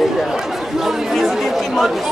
პრეზიდენტი მოდის.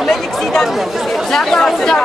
ამერიკიდან ზაგარუდა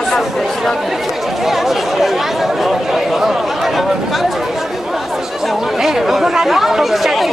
ე როგორ არის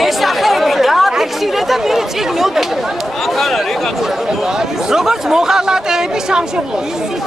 შესახები გააფიქსირე და მე წიგნი უდებ აქ არ არის კაცო როგორც მოღალატეები სამშობლოში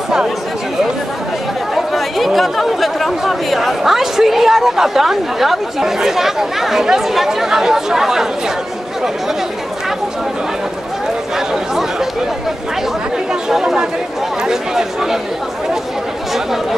აი გადაუღეთ რამხავია ან შვილი არ აყავთ ან რა ვიცი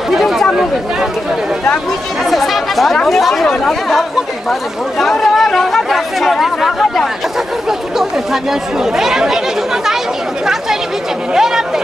ვიდეო წამოვიდა დაგვიჭირა დავხვდი მაგრამ რა რა გასცემოდი რაღა და საქართველოს თვითონ თანაშული ვერამდე თუნდა დაიჭირო ქართველი ბიჭები ვერამდე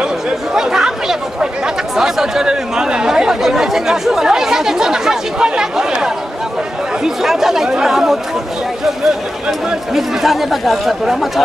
ვინ გააკლებო თქვენ დაწახსნა გასაჭერები მალე აი სადაც ცოტა ხანში თქვენ დაგიჭირა ვიცოდა და იქ ამოთხი. მის ბრძანება გასცადო რა მაქვს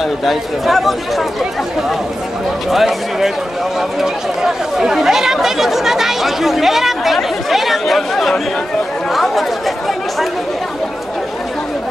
აი დაიწყო ჩამოდი აი ისინი რა ვერამდე თუნდა დაიჭირო ვერამდე ვერამდე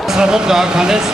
სწრაფად გააქანეს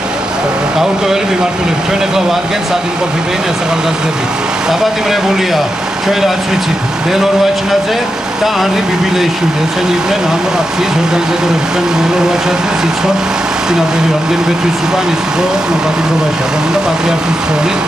გაურკვეველი მიმართულებით. ჩვენ ახლა ვადგენს ადიმყოფიდან ესახალგაზრდები. დაბატიმრებულია ჩვენ რაც ვიცით ნელორ ვაჩნაძე და ანრი ბიბილეიშვილი. ესენი იყვნენ ამ აქციის ორგანიზატორები. ჩვენ ნელორ ვაჩნაძეს იცნობ წინაპირ რამდენიმე თვის უკან ის იყო დაბატიმრობაში. აბა უნდა პატრიარქის თხოვნით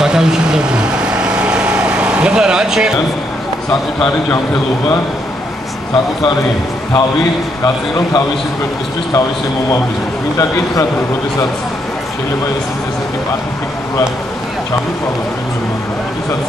გათავისუფლებული. ეხლა რაც შეიძლება საკუთარი ჯანმრთელობა საკუთარი თავი გაწირო თავისი ქვეყნისთვის, თავისი მომავლისთვის. მინდა გითხრათ, რომ როდესაც შეიძლება ეს ესეთი პარტიკულარ ჩამოყალიბება პრინციპი, როდესაც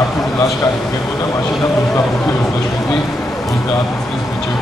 Artık ilaç kaybetmeden aşağıdan buradan bakıyoruz da aqui iddiatınız geçiyor.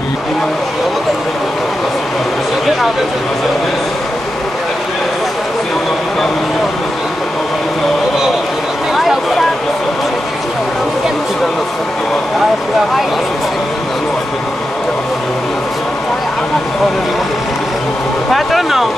Pedra não.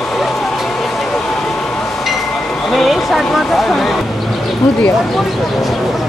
Mexa, aguenta só. Mudei.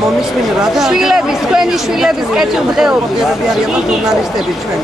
მომისმენ რა და შვილების თქვენი შვილების კეთილდღეობა არიან ჟურნალისტები ჩვენ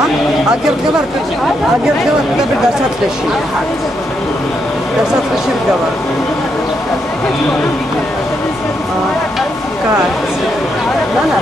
ა აგერდება აგერდება ხდება დასაწყისში დასაწყისში ვდავარ კარგი ნანა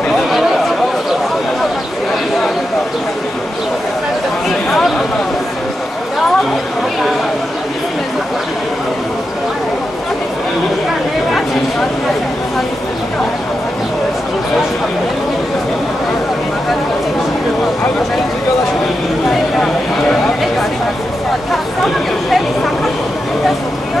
აი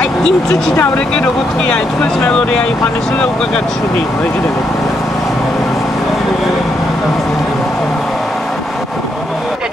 აი იმ წუთში დავრეკე როგორ ხია? თქვენს მელორია იყვანეს და უკვე გაჩვდი ეგრევე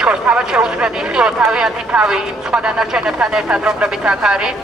როგორც თავად შეუძლიათ იხილო თავიანთი თავი იმ სხვა დანარჩენებთან ერთად, რომლებიც აქ არის.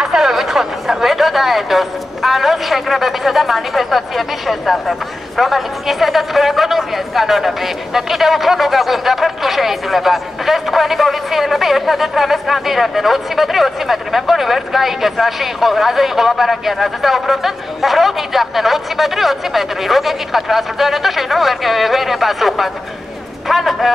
ასევე ვითხოვთ ვეტო დაედოს კანონს შეკრებებისა და манифестаციების შესახებ, რომელიც ისედაც პრაკონულია ეს კანონები და კიდევ უფრო მოგაგვიმძაფრებს თუ შეიძლება. დღეს თქვენი პოლიციელები ერთადერთ რამეს კანდიდატდნენ 20 მეტრი 20 მეტრი. მე მგონი ვერც გაიგეს რაში იყო, რაზე იყო ლაპარაკი ან რაზე საუბრობდნენ. უბრალოდ იძახდნენ 20 მეტრი 20 მეტრი. როგეკითხათ რას რძანეთ და შეიძლება ვერ ვერ ეპასუხათ. თან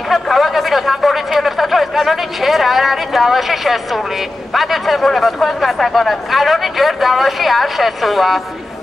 იქნებ გავაგებინოთ ამ პოლიციელებსაც რომ ეს კანონი ჯერ არ არის ძალაში შესული. პატივცემულება თქვენს გასაგონად, კანონი ჯერ ძალაში არ შესულა.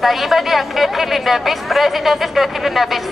და იმედია კეთილინების პრეზიდენტის კეთილინების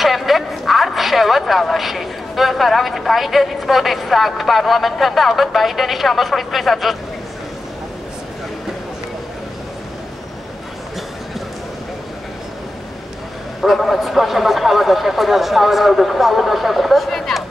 შემდეგ არც შევა ძალაში. ნუ ეხლა რა ვიცი, ბაიდენიც მოდის აქ პარლამენტთან და ალბათ ბაიდენის ჩამოსვლისთვისაც თვითონ ხავა და შეხედა სავარაუდო ხავა და შეხედა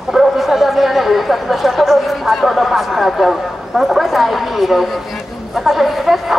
უბრალოდ ის ადამიანები ვისაც შეხედა ატონო ფაქტაჯა უკვე დაიჭირეს ახლა შეიძლება ხვები შეხედა